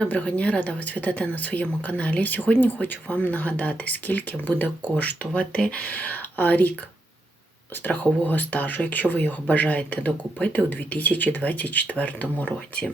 Доброго дня, рада вас вітати на своєму каналі. Сьогодні хочу вам нагадати, скільки буде коштувати рік страхового стажу, якщо ви його бажаєте докупити у 2024 році.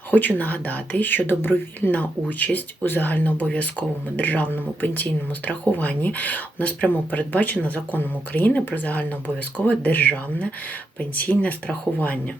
Хочу нагадати, що добровільна участь у загальнообов'язковому державному пенсійному страхуванні у нас прямо передбачена законом України про загальнообов'язкове державне пенсійне страхування.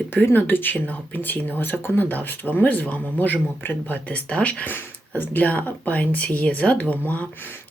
Відповідно до чинного пенсійного законодавства, ми з вами можемо придбати стаж для пенсії за двома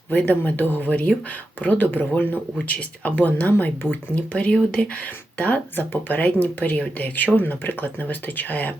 видами договорів про добровольну участь або на майбутні періоди та за попередні періоди, якщо вам, наприклад, не вистачає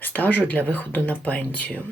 стажу для виходу на пенсію.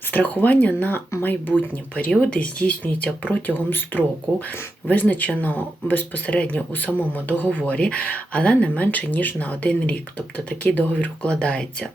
Страхування на майбутні періоди здійснюється протягом строку, визначеного безпосередньо у самому договорі, але не менше ніж на один рік. Тобто такий договір укладається.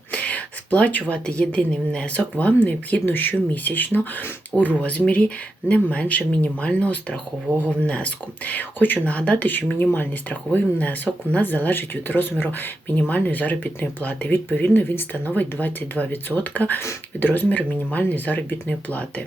Сплачувати єдиний внесок вам необхідно щомісячно у розмірі не менше мінімального страхового внеску. Хочу нагадати, що мінімальний страховий внесок у нас залежить від розміру мінімальної заробітної плати. Відповідно, він становить 22% від розміру мінімальної заробітної плати.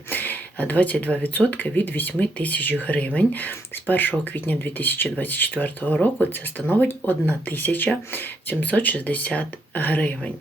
22% від 8 тисяч гривень. З 1 квітня 2024 року це становить 1760 гривень.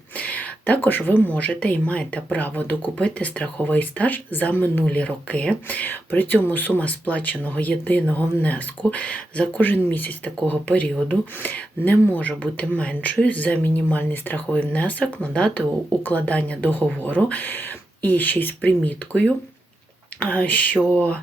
Також ви можете і маєте право докупити страховий стаж за минулі роки. При цьому сума сплаченого єдиного внеску за кожен місяць такого періоду не може бути меншою за мінімальний страховий внесок на дату укладання договору і ще й з приміткою що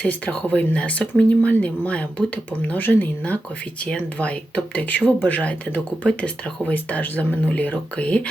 цей страховий внесок мінімальний має бути помножений на коефіцієнт 2. Тобто, якщо ви бажаєте докупити страховий стаж за минулі роки,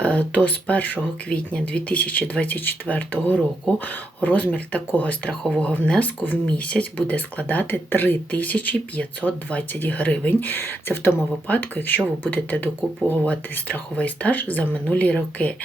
е, то з 1 квітня 2024 року розмір такого страхового внеску в місяць буде складати 3520 гривень. Це в тому випадку, якщо ви будете докуповувати страховий стаж за минулі роки.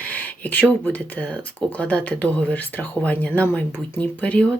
Якщо ви будете укладати договір страхування на майбутній період,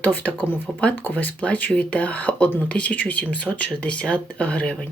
то в такому випадку ви сплачуєте 1760 гривень.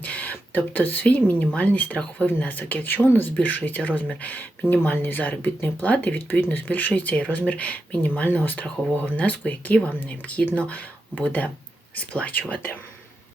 Тобто свій мінімальний страховий внесок. Якщо у нас збільшується розмір мінімальної заробітної плати, відповідно збільшується і розмір мінімального страхового внеску, який вам необхідно буде сплачувати.